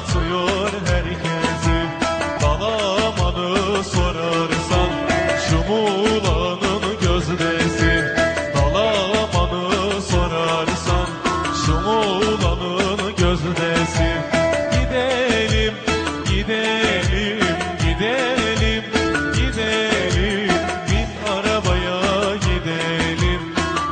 satıyor herkesi. Dalamanı sorarsan şu muğlanın gözdesi. Dalamanı sorarsan şu muğlanın gözdesi.